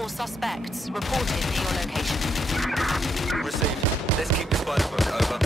Or suspects reported near your location. Received. Let's keep the book. Over.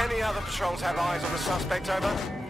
Any other patrols have eyes on the suspect, over?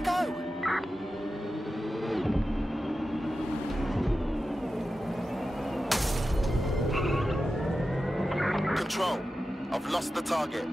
Where go? Control. I've lost the target.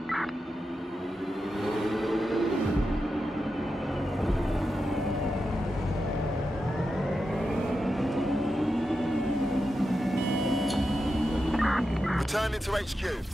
Returning to HQ.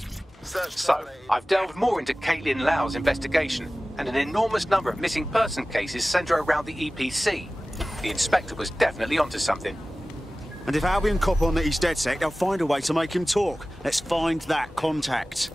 Search So. I've delved more into Caitlin Lau's investigation, and an enormous number of missing person cases centre around the EPC. The inspector was definitely onto something. And if Albion cop on that he's DedSec, they'll find a way to make him talk. Let's find that contact.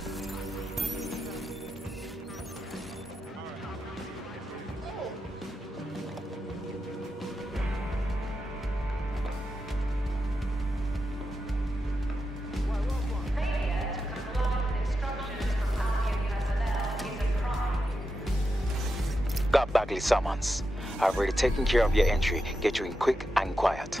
Bagley summons. I've already taken care of your entry. Get you in quick and quiet.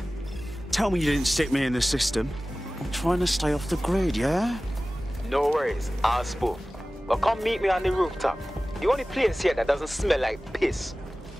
Tell me you didn't stick me in the system. I'm trying to stay off the grid, yeah? No worries, I'll spoof. But come meet me on the rooftop. The only place here that doesn't smell like piss.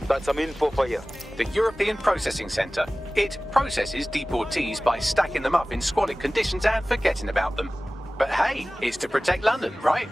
Got some info for you. The European Processing Centre. It processes deportees by stacking them up in squalid conditions and forgetting about them. But hey, it's to protect London, right?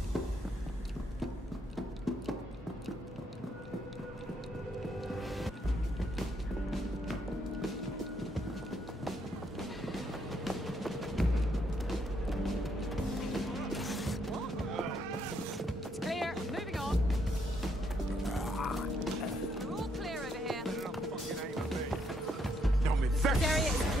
Area is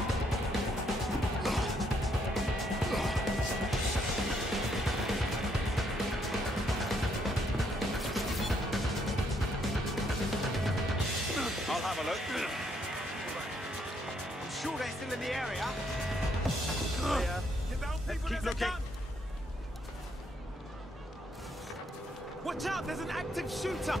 active shooter.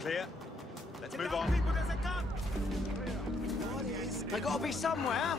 Clear. Let's move on. People, there's. They gotta be somewhere.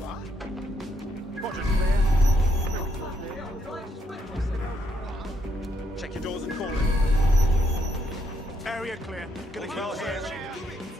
What? Roger, clear. Check your doors and corners. Area clear. Gonna keep here.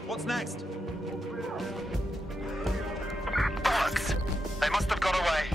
What's next? Bollocks! They must have got away.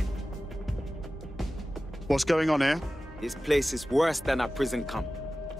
What's going on here? This place is worse than a prison camp.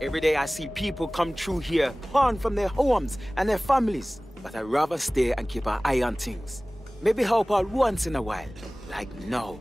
Every day I see people come through here, torn from their homes and their families. But I'd rather stay and keep an eye on things. Maybe help out once in a while, like now.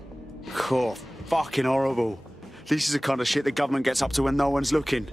Cool. Fucking horrible. This is the kind of shit the government gets up to when no one's looking.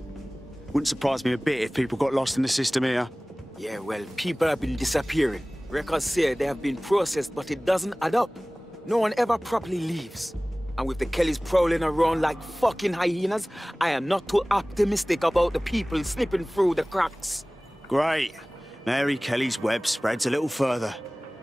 Wouldn't surprise me a bit if people got lost in the system here. Yeah, well, people have been disappearing. Records say they have been processed, but it doesn't add up. No one ever properly leaves. And with the Kellys prowling around like fucking hyenas, I am not too optimistic about the people slipping through the cracks. Great. Mary Kelly's web spreads a little further.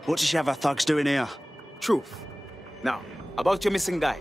What does she have her thugs doing here? Truth. Now, about your missing guy.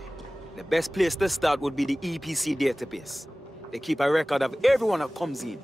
The best place to start would be the EPC database. They keep a record of everyone that comes in.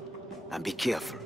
And be careful.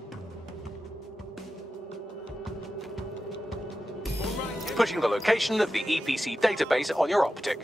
Pushing the location of the EPC database on your optic.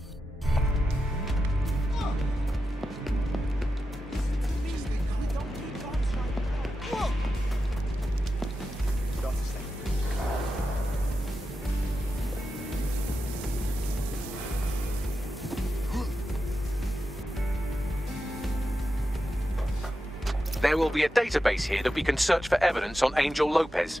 There will be a database here that we can search for evidence on Angel Lopez.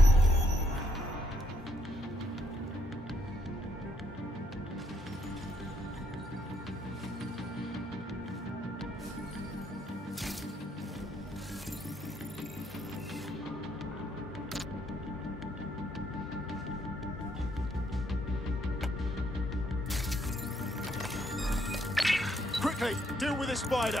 Quickly, deal with this spider.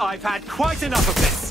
I've had quite enough of this.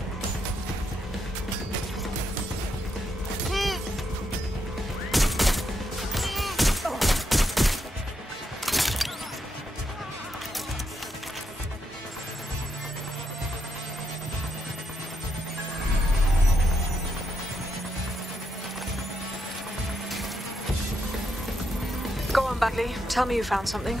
Bagley. Tell me you found something.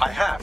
I have.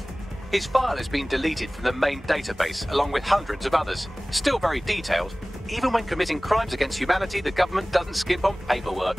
His file has been deleted from the main database, along with hundreds of others. Still very detailed. Even when committing crimes against humanity, the government doesn't skimp on paperwork.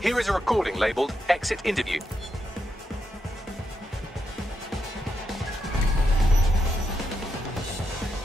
Here is a recording labeled Exit Interview.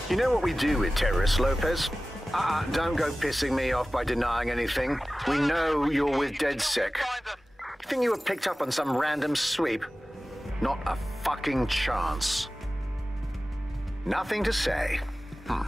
You know what we do with terrorists, Lopez? Ah, don't go pissing me off by denying anything. We know you're with DedSec. You think you were picked up on some random sweep? Not a fucking chance. Nothing to say. Hmm.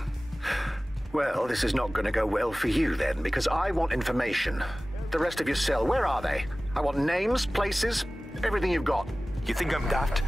Well, this is not going to go well for you then, because I want information. The rest of your cell, where are they? I want names, places, everything you've got. You think I'm daft?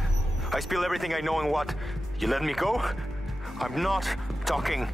I spill everything I know and what? You let me go? I'm not talking.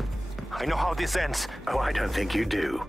I know how this ends. Oh, I don't think you do.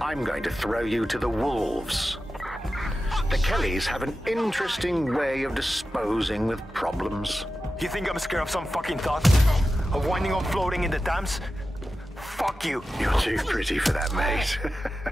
I'm going to throw you to the wolves. The Kellys have an interesting way of disposing with problems. You think I'm scared of some fucking thought? Of winding up floating in the Thames? Fuck you. You're too pretty for that, mate.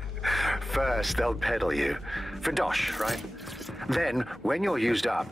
First, they'll peddle you. For dosh, right? Then, when you're used up,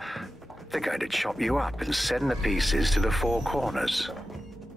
they're going to chop you up and send the pieces to the four corners.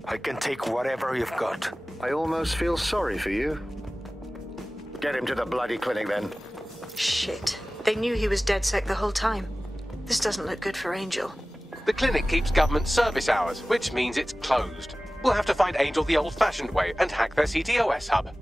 I can take whatever you've got. I almost feel sorry for you. Get him to the bloody clinic then. Shit. They knew he was DedSec the whole time. This doesn't look good for Angel. The clinic keeps government service hours, which means it's closed. We'll have to find Angel the old-fashioned way and hack their CTOS hub.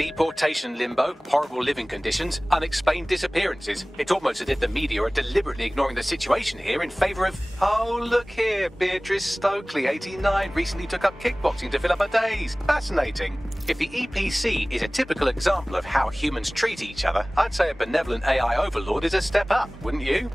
Deportation limbo, horrible living conditions, unexplained disappearances. It's almost as if the media are deliberately ignoring the situation here in favor of. Oh, look here, Beatrice Stokely, 89, recently took up kickboxing to fill up her days. Fascinating. If the EPC is a typical example of how humans treat each other, I'd say a benevolent AI overlord is a step up, wouldn't you?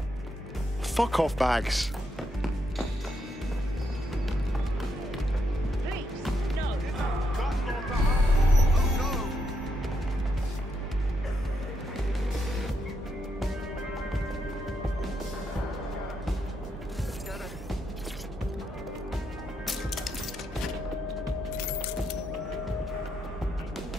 Fuck off, Bags.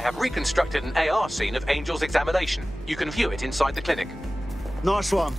I have reconstructed an AR scene of Angel's examination. You can view it inside the clinic. Nice one.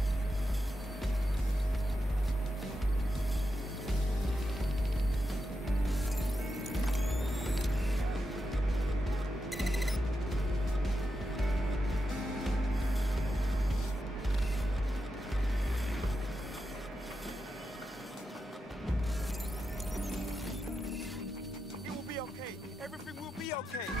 Okay.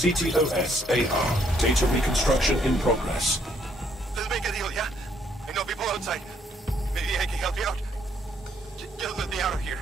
CTOS AR. Data reconstruction in progress. Let's make a deal, yeah? I know people outside. Maybe I can help you out. J- Just let me out of here.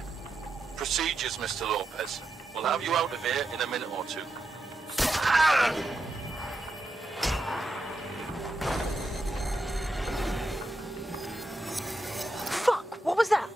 Procedures, Mr. Lopez. We'll have you out of here in a minute or two. Fuck! What was that?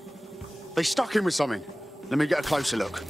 They stuck him with something. Let me get a closer look.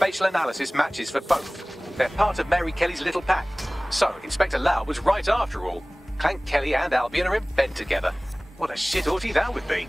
Facial analysis matches for both. They're part of Mary Kelly's little pack. So, Inspector Lau was right after all. Clan Kelly and Albion are in bed together. What a shit orgy that would be.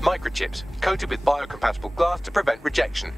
Microchips, coated with biocompatible glass to prevent rejection.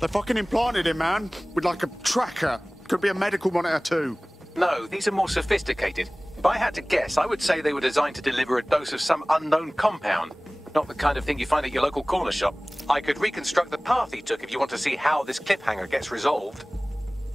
They fucking implanted him, man, with like a tracker. Could be a medical monitor too. No, these are more sophisticated. If I had to guess, I would say they were designed to deliver a dose of some unknown compound. Not the kind of thing you find at your local corner shop. I could reconstruct the path he took if you want to see how this cliffhanger gets resolved.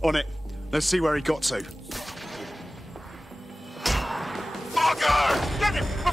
On it. Let's see where he got to. Fucker! Get him!